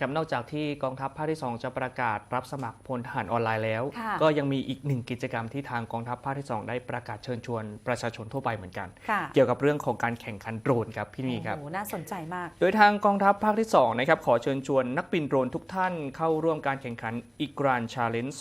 ครับนอกจากที่กองทัพภาคที่ 2 จะประกาศรับสมัครพลทหารออนไลน์แล้วค่ะก็ยังมีอีกหนึ่งกิจกรรมที่ทางกองทัพภาคที่ 2 ได้ประกาศเชิญชวนประชาชนทั่วไปเหมือนกันค่ะเกี่ยวกับเรื่องของการแข่งขันโดรนครับพี่นีครับโอ้โหน่าสนใจมาก โดยทางกองทัพภาคที่2นะครับขอเชิญชวนนักบินโดรนทุกท่านเข้าร่วมการแข่งขันอีกรานชาเลนจ์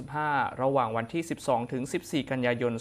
2025 ระหว่างวันที่ 12 ถึง 14 กันยายน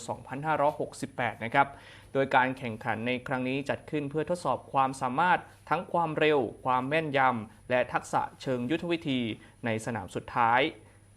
2568 นะครับโดยการแข่งขันในครั้งนี้จัดขึ้นเพื่อทดสอบความสามารถทั้งความเร็ว ความแม่นยำและทักษะเชิงยุทธวิธีในสนามสุดท้าย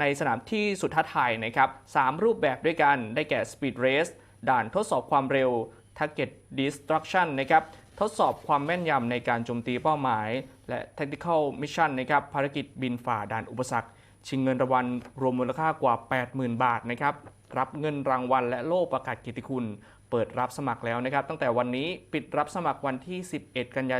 ในสนามที่สุดท้าทายนะครับสามรูปแบบด้วยกันได้แก่ Speed Race ด่านทดสอบความเร็ว Target Destruction นะครับทดสอบความแม่นยำในการโจมตีเป้าหมาย และ Tactical Mission นะครับภารกิจบินฝ่าด่านอุปสรรค ชิงเงินรางวัลรวมมูลค่ากว่า 80,000 บาทนะครับรับเงินรางวัลและโล่ประกาศกียรติคุณ เปิดรับสมัครแล้วนะครับ ตั้งแต่วันนี้ปิดรับสมัครวันที่ 11 กันยา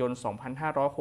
ยน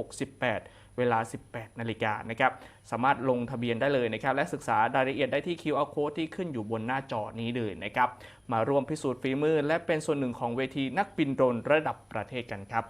2568 เวลา 18 นาฬิกานะครับสามารถลงทะเบียนได้เลยนะครับและศึกษารายละเอียดได้ที่ QR code ที่ขึ้นอยู่บนหน้าจอนี้เลยนะครับมาร่วมพิสูจน์ฝีมือ และเป็นส่วนหนึ่งของเวทีนักบินโดรนระดับประเทศกันครับ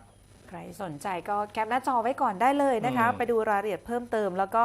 ใครสนใจก็แคปหน้าจอไว้ก่อนได้เลยนะคะอืมไปดูรายละเอียดเพิ่มเติม แล้วก็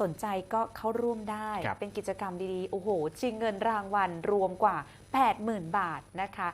สนใจก็เข้าร่วมได้ครับเป็นกิจกรรมดีๆ โอ้โหชิงเงินรางวัลรวมกว่า 80,000 บาทนะคะ